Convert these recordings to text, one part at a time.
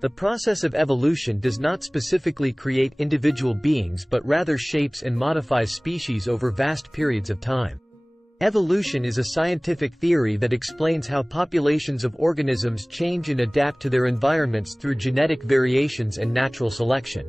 The process of evolution does not specifically create individual beings but rather shapes and modifies species over vast periods of time. Evolution is a scientific theory that explains how populations of organisms change and adapt to their environments through genetic variations and natural selection.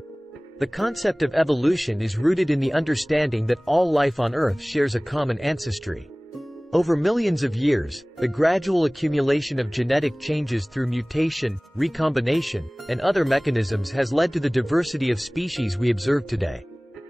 The concept of evolution is rooted in the understanding that all life on Earth shares a common ancestry. Over millions of years, the gradual accumulation of genetic changes through mutation, recombination, and other mechanisms has led to the diversity of species we observe today.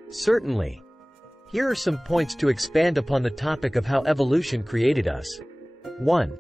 Certainly. Here are some points to expand upon the topic of how evolution created us. 1.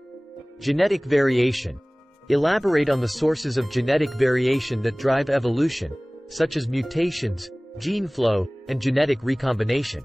Genetic variation. Elaborate on the sources of genetic variation that drive evolution, such as mutations, gene flow, and genetic recombination.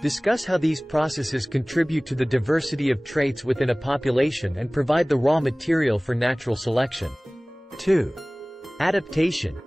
Discuss how these processes contribute to the diversity of traits within a population and provide the raw material for natural selection. 2. Adaptation.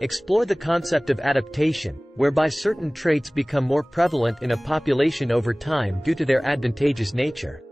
Explore the concept of adaptation, whereby certain traits become more prevalent in a population over time due to their advantageous nature.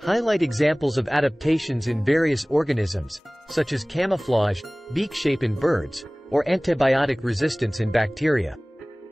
Highlight examples of adaptations in various organisms, such as camouflage, beak shape in birds, or antibiotic resistance in bacteria.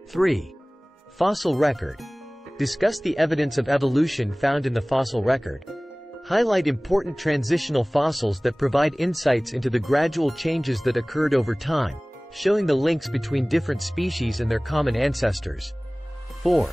3. Fossil record. Discuss the evidence of evolution found in the fossil record. Highlight important transitional fossils that provide insights into the gradual changes that occurred over time, showing the links between different species and their common ancestors. 4.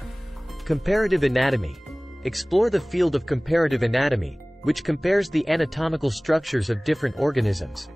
Comparative anatomy. Explore the field of comparative anatomy, which compares the anatomical structures of different organisms.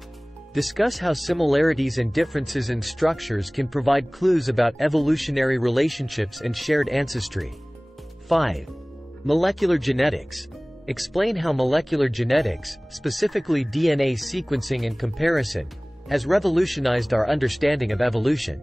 Discuss how similarities and differences in structures can provide clues about evolutionary relationships and shared ancestry. 5. Molecular genetics. Explain how molecular genetics, specifically DNA sequencing and comparison, has revolutionized our understanding of evolution.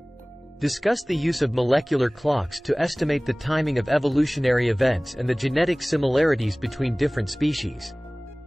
Discuss the use of molecular clocks to estimate the timing of evolutionary events and the genetic similarities between different species.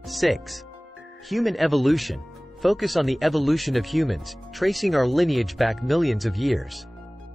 6. Human evolution. Focus on the evolution of humans, tracing our lineage back millions of years.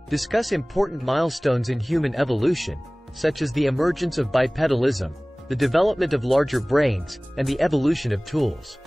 Discuss important milestones in human evolution, such as the emergence of bipedalism, the development of larger brains, and the evolution of tools.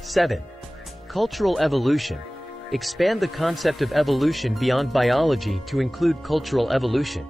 7. Cultural evolution. Expand the concept of evolution beyond biology to include cultural evolution.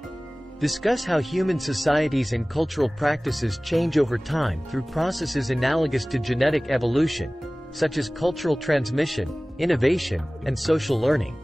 Discuss how human societies and cultural practices change over time through processes analogous to genetic evolution, such as cultural transmission, innovation, and social learning.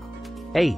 8.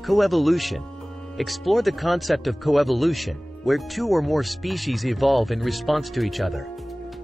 Coevolution. Explore the concept of coevolution, where two or more species evolve in response to each other.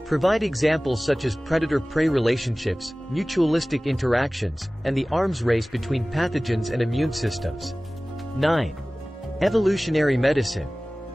Provide examples such as predator-prey relationships, mutualistic interactions, and the arms race between pathogens and immune systems. 9. Evolutionary medicine.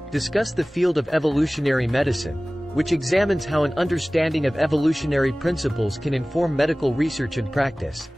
Discuss the field of evolutionary medicine, which examines how an understanding of evolutionary principles can inform medical research and practice.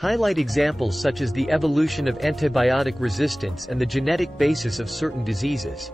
Highlight examples such as the evolution of antibiotic resistance and the genetic basis of certain diseases.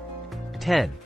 10.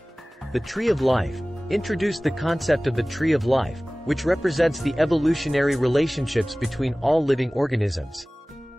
The Tree of Life. Introduce the concept of the Tree of Life, which represents the evolutionary relationships between all living organisms.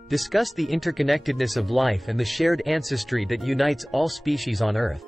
Discuss the interconnectedness of life and the shared ancestry that unites all species on Earth.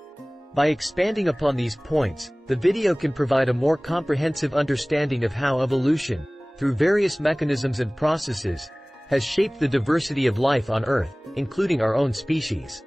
By expanding upon these points, the video can provide a more comprehensive understanding of how evolution, through various mechanisms and processes, has shaped the diversity of life on Earth, including our own species.